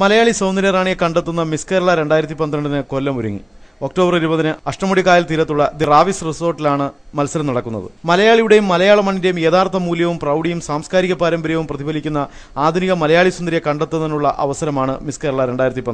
മലയാളി സൗന്ദര്യ റാണിയെ കണ്ടെത്തുന്ന മിസ് കേരള രണ്ടായിരത്തി പന്ത്രണ്ടിന് കൊല്ലം ഒരുങ്ങി. ഒക്ടോബർ ഇരുപതിന് അഷ്ടമുടിക്കായൽ തീരത്തുള്ള ദി റാവിസ് റിസോർട്ടിലാണ് മത്സരം നടക്കുന്നത്. മലയാളിയുടെയും മലയാള മണ്ണിന്റെയും യഥാർത്ഥ മൂല്യവും പ്രൗഢിയും സാംസ്കാരിക പാരമ്പര്യവും പ്രതിഫലിക്കുന്ന ആധുനിക മലയാളി സുന്ദരിയെ കണ്ടെത്തുന്നതിനുള്ള അവസരമാണ് മിസ് കേരള രണ്ടായിരത്തി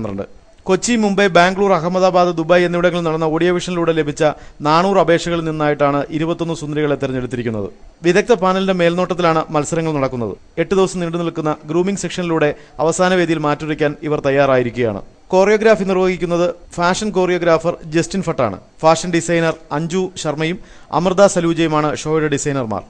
കൊച്ചി മുംബൈ ബാംഗ്ലൂർ അഹമ്മദാബാദ് ദുബായ് എന്നിവിടങ്ങളിൽ നടന്ന ഓഡിയോ വിഷനിലൂടെ ലഭിച്ച നാനൂറ് അപേക്ഷകളിൽ നിന്നായിട്ടാണ് ഇരുപത്തൊന്ന് സുന്ദരികളെ തെരഞ്ഞെടുത്തിരിക്കുന്നത്. വിദഗ്ധ പാനലിന്റെ മേൽനോട്ടത്തിലാണ് മത്സരങ്ങൾ നടക്കുന്നത്. എട്ട് ദിവസം നീണ്ടു നിൽക്കുന്ന ഗ്രൂമിംഗ് സെക്ഷനിലൂടെ അവസാന വേദിയിൽ മാറ്റുരയ്ക്കാൻ ഇവർ തയ്യാറായിരിക്കുകയാണ്. കോറിയോഗ്രാഫി നിർവഹിക്കുന്നത് ഫാഷൻ കോറിയോഗ്രാഫർ ജസ്റ്റിൻ ഫട്ടാണ്. ഫാഷൻ ഡിസൈനർ അഞ്ജു ശർമ്മയും അമൃത സലൂജയുമാണ് ഷോയുടെ ഡിസൈനർമാർ.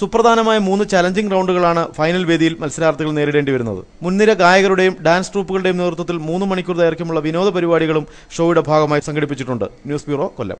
സുപ്രധാനമായ മൂന്ന് ചലഞ്ചിങ് റൗണ്ടുകളാണ് ഫൈനൽ വേദിയിൽ മത്സരാർത്ഥികൾ നേരിടേണ്ടി വരുന്നത്. മുൻനിര ഗായകരുടെയും ഡാൻസ് ട്രൂപ്പുകളുടെയും നേതൃത്വത്തിൽ മൂന്ന് മണിക്കൂർ ദൈർഘ്യമുള്ള വിനോദ പരിപാടികളും ഷോയുടെ ഭാഗമായി സംഘടിപ്പിച്ചിട്ടുണ്ട്. News bureau Kollam.